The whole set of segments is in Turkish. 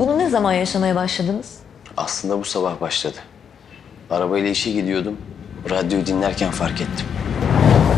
Bunu ne zaman yaşamaya başladınız? Aslında bu sabah başladı. Arabayla işe gidiyordum. Radyoyu dinlerken fark ettim.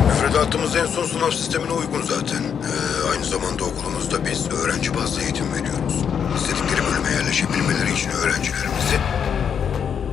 Müfredatımız en son sınav sistemine uygun zaten. Ee, aynı zamanda okulumuzda biz öğrenci bazlı eğitim veriyoruz. İstedikleri bölüme yerleşebilmeleri için öğrencilerimizi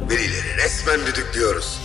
velileri resmen düdüklüyoruz.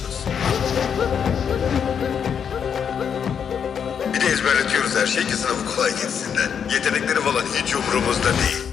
Bir de ezberletiyoruz her şeyi ki sınavı kolay geçsinler. Yetenekleri falan hiç umurumuzda değil.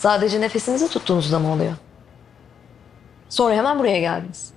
Sadece nefesinizi tuttuğunuzda mı oluyor? Sonra hemen buraya geldiniz.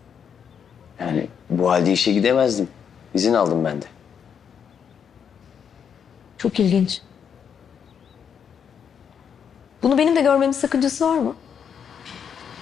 Yani bu halde işe gidemezdim. İzin aldım ben de. Çok ilginç. Bunu benim de görmemin sakıncası var mı?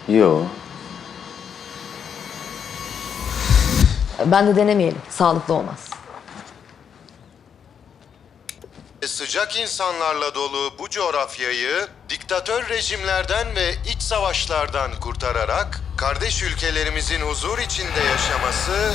Yo. Ben de denemeyelim. Sağlıklı olmaz. Sıcak insanlarla dolu bu coğrafyayı diktatör rejimlerden ve iç savaşlardan kurtararak kardeş ülkelerimizin huzur içinde yaşaması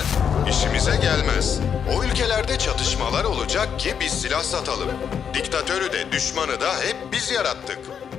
işimize gelmez. O ülkelerde çatışmalar olacak ki biz silah satalım. Diktatörü de düşmanı da hep biz yarattık.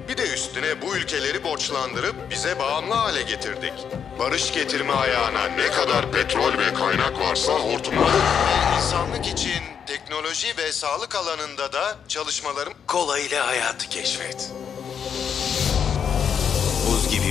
Bir de üstüne bu ülkeleri borçlandırıp bize bağımlı hale getirdik. Barış getirme ayağına ne kadar petrol ve kaynak varsa hortumladık. Ve insanlık için teknoloji ve sağlık alanında da çalışmalarım Kolayla hayatı keşfet.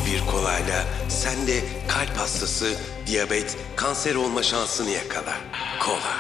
Bir kolayla sen de kalp hastası, diyabet, kanser olma şansını yakala. Kola.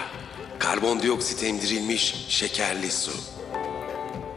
Karbondioksit emdirilmiş şekerli su.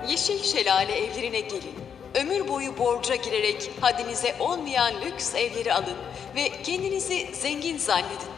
Yeşil Şelale evlerine gelin. Ömür boyu borca girerek haddinize olmayan lüks evleri alın ve kendinizi zengin zannedin.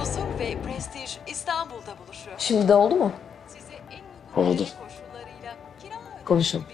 Huzur ve prestij İstanbul'da buluşuyor. Şimdi de oldu mu? Size en Oldu. koşullarıyla kira ödemeli Konuşalım.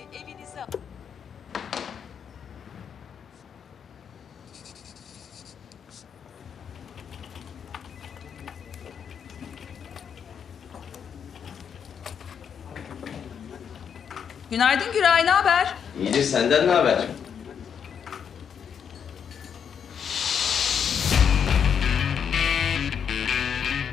Günaydın Güray, ne haber? İyidir senden ne haber?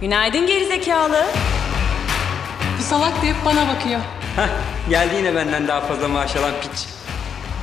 Günaydın gerizekalı. Bu salak da hep bana bakıyor. Heh, geldi yine benden daha fazla maaş alan piç.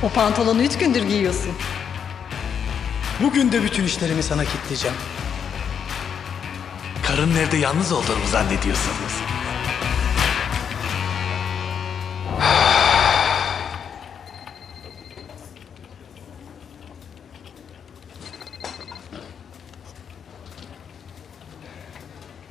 O pantolonu üç gündür giyiyorsun. Bugün de bütün işlerimi sana kitleyeceğim. Karının evde yalnız olduğumu zannediyorsunuz.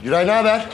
Güray ne haber?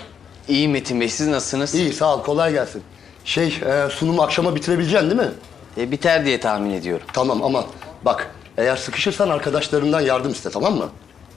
İyi Metin Bey siz nasılsınız? İyi sağ ol kolay gelsin. Şey e, sunumu akşama bitirebileceksin değil mi? E, biter diye tahmin ediyorum. Tamam ama bak eğer sıkışırsan arkadaşlarından yardım iste tamam mı?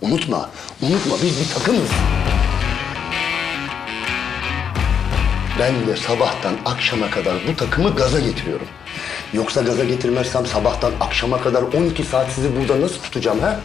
Unutma, unutma biz bir takımız. Ben de sabahtan akşama kadar bu takımı gaza getiriyorum. Yoksa gaza getirmezsem sabahtan akşama kadar 12 saat sizi burada nasıl tutacağım ha?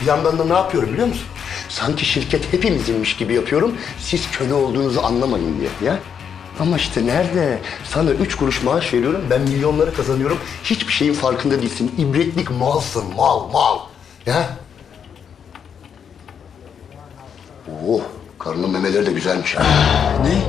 Bir yandan da ne yapıyorum biliyor musun? Sanki şirket hepimizinmiş gibi yapıyorum. Siz köle olduğunuzu anlamayın diye ya. Ama işte nerede? Sana üç kuruş maaş veriyorum, ben milyonları kazanıyorum. Hiçbir şeyin farkında değilsin. İbretlik malsın, mal, mal. Ya? Oh, karının memeleri de güzelmiş ha. Ne?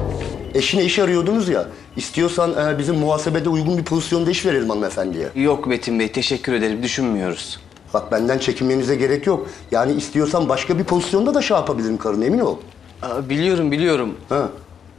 Eşine iş arıyordunuz ya. İstiyorsan e, bizim muhasebede uygun bir pozisyonda iş verelim hanımefendiye. Yok Metin Bey teşekkür ederim düşünmüyoruz. Bak benden çekinmenize gerek yok. Yani istiyorsan başka bir pozisyonda da şey yapabilirim karın emin ol. Aa, biliyorum biliyorum. Ha.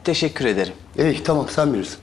Teşekkür ederim. İyi tamam sen bilirsin.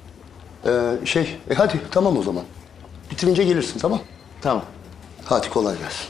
Ee, şey e, hadi tamam o zaman. Bitirince gelirsin tamam. Tamam. Hadi kolay gelsin.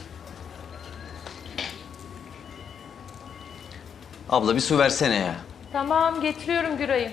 Abla bir su versene ya. Tamam, getiriyorum Güray'ı.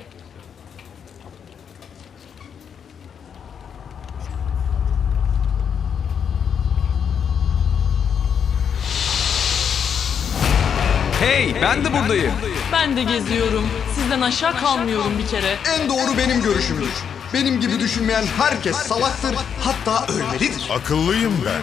Hey ben de buradayım. Ben de geziyorum. Sizden aşağı kalmıyorum bir kere. En doğru benim görüşümdür. Benim gibi düşünmeyen herkes salaktır, hatta ölmelidir. Akıllıyım ben.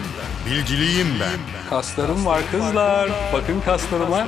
Bilgiliyim ben. Kaslarım var kızlar. Bakın kaslarıma.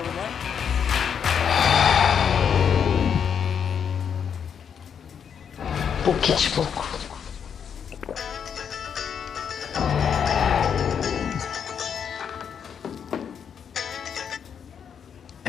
Bu hiç bok.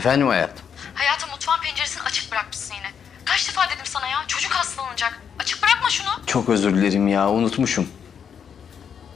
Efendim hayatım. Hayatım mutfağın penceresini açık bırakmışsın yine. Kaç defa dedim sana ya çocuk hastalanacak. Açık bırakma şunu. Çok özür dilerim ya unutmuşum.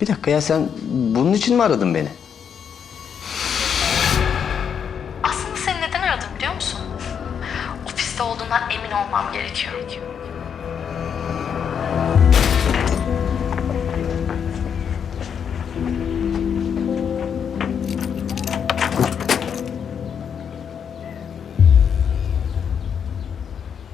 Bir dakika ya sen bunun için mi aradın beni? Aslında seni neden aradım biliyor musun? Ofiste olduğundan emin olmam gerekiyor.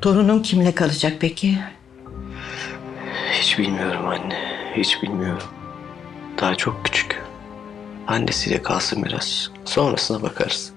Torunun kimle kalacak peki? Hiç bilmiyorum anne. Hiç bilmiyorum. Daha çok küçük. Annesiyle kalsın biraz. Sonrasına bakarız.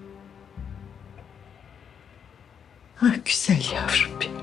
Ah güzel yavrum benim.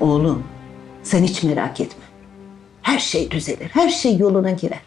Oğlum sen hiç merak etme. Her şey düzelir, her şey yoluna girer.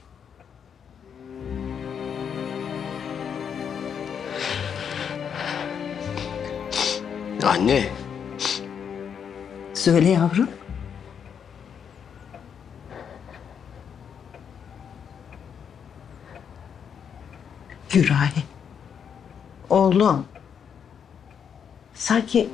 Anne. Söyle yavrum. Güray. Oğlum. Sanki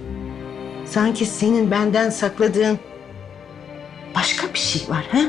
sanki senin benden sakladığın başka bir şey var ha?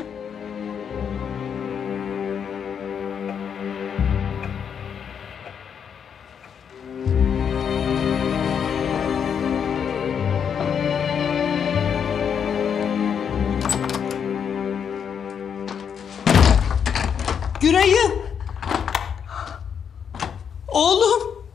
Oğlum.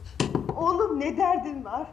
Oğlum ne derdin var?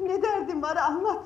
Ne derdin var anlat.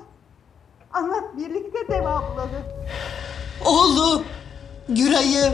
Anlat birlikte deva bulalım. Oğlum. Güray'ım.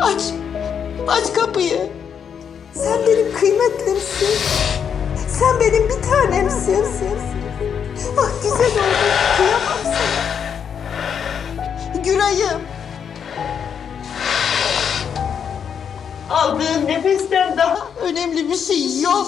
Aç. Aç kapıyı. Sen benim kıymetlimsin. Sen benim bir tanemsin. Ah güzel oğlum. Kıyamam. Güray'ım. Aldığın nefesten daha önemli bir şey yok.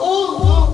Oğlum.